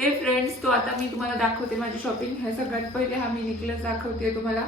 हे फ्रेंड्स तो आता मी तुम्हाला दाखवते माझी शॉपिंग ह्या सगळ्यात पहिले हा मी नेकलेस दाखवते तुम्हाला.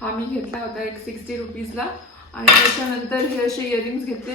हा मी घेतला होता एक सिक्स्टी रुपीजला आणि त्याच्यानंतर हे असे इयरिंग्स घेतले.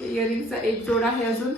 हे इयरिंगचा एक जोडा आहे अजून.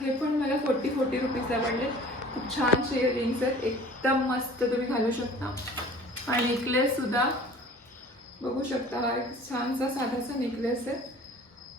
हे पण मला फोर्टी फोर्टी रुपीजला पडले. खूप छानसे इयरिंग्स आहेत. एकदम मस्त तुम्ही घालू शकता. हा नेकलेससुद्धा बघू शकता हा एक छानसा साधासा नेकलेस आहे.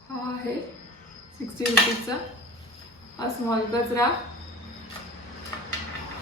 हा आहे सिक्स्टी रुपीजचा हा स्मॉल गजरा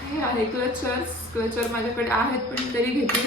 हे आहे क्लचर्स क्लचर माझ्याकडे आहेत पण तरी घेतले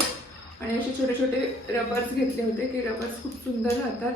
आणि असे छोटे छोटे रबर्स घेतले होते की रबर्स खूप सुंदर राहतात.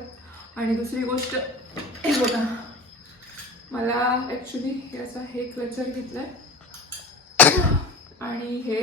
आणि दुसरी गोष्ट हे बघा. मला ॲक्च्युली हे असं हे क्लचर घेतलं आहे आणि हे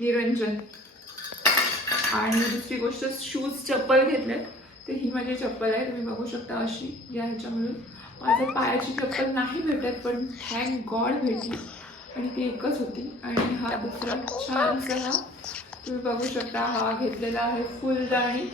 निरंजन. आणि दुसरी गोष्ट शूज चप्पल घेतले ते ही माझी चप्पल आहे. तुम्ही बघू शकता अशी या ह्याच्यामधून. माझ्या पायाची चप्पल नाही भेटत पण थँक गॉड भेटली. आणि ती एकच होती. आणि हा दुसरा छानसा हा तुम्ही बघू शकता हा घेतलेला आहे फुलदाणी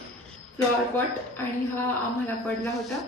फ्लॉवर पॉट आणि हा आम्हाला पडला होता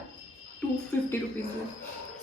टू फिफ्टी रुपीजला.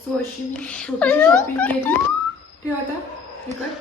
सो अशी मी छोटीशी शॉपिंग केली. ठेव आता. हे कर.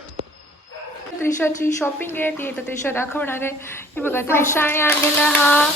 त्रिशाची शॉपिंग आहे. ती आता त्रिशा दाखवणार आहे. ही बघा त्रिशाने आणलेला हा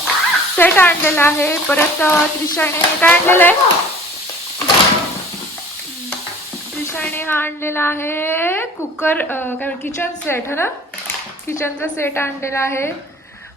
सेट आणलेला आहे. परत त्रिशाने काय आणलेलं आहे? त्रिशाने हा आणलेला आहे कुकर काय किचन सेट है ना? किचनचा सेट आणलेला आहे.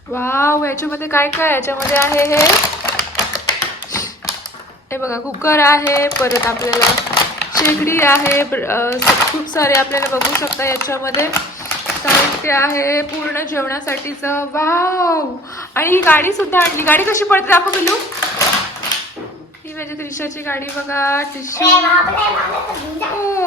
वाव याच्यामध्ये काय काय याच्यामध्ये आहे हे? हे बघा कुकर आहे परत आपल्याला शेगडी आहे खूप सारे आपल्याला बघू शकता याच्यामध्ये. साहित्य आहे पूर्ण जेवणासाठीचं. वाव आणि ही गाडी सुद्धा आणली. गाडी कशी पडते दाखव बिलू माझी त्रिशाची गाडी बघा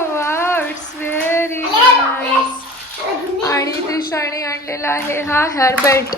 वाव इट्स व्हेरी नाईस आणि त्रिशाने आणलेला आहे हा hair belt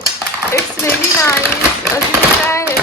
it's very nice अजून काय आहे?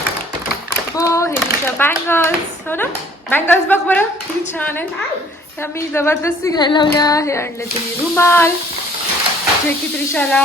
हो हे तिच्या बँगल्स हो ना? बँगल्स बघ बरं. किती छान आहे त्या मी जबरदस्ती घ्यायला लावल्या. हे आणले तुम्ही रुमाल जे की त्रिशाला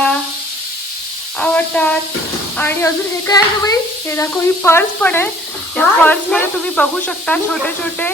आवडतात. आणि अजून हे काय आहे बाई? हे दाखव ही पर्स पण आहे. या पर्समध्ये तुम्ही बघू शकता छोटे छोटे.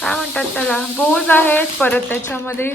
काय म्हणतात त्याला? बोज आहेत परत त्याच्यामध्ये.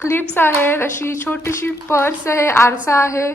क्लिप्स आहेत अशी छोटीशी पर्स आहे आरसा आहे.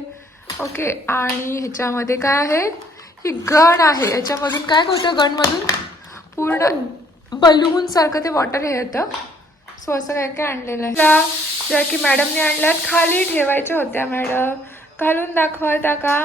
ओके आणि ह्याच्यामध्ये काय आहे? ही गन आहे. याच्यामधून काय होतं गनमधून पूर्ण बलून सारखं ते वॉटर हे येतं. सो असं काय काय आणलेलं आहे. ज्या की मॅडमने आणल्यात खाली ठेवायच्या होत्या मॅडम घालून दाखवता का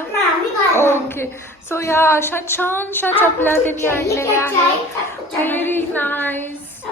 ओके सो या अशा छानशा चपला त्यांनी आणलेल्या आहेत. Very nice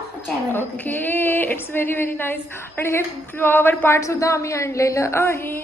okay it's very very nice आणि हे फ्लॉवर पार्ट सुद्धा आम्ही आणलेलं आहे.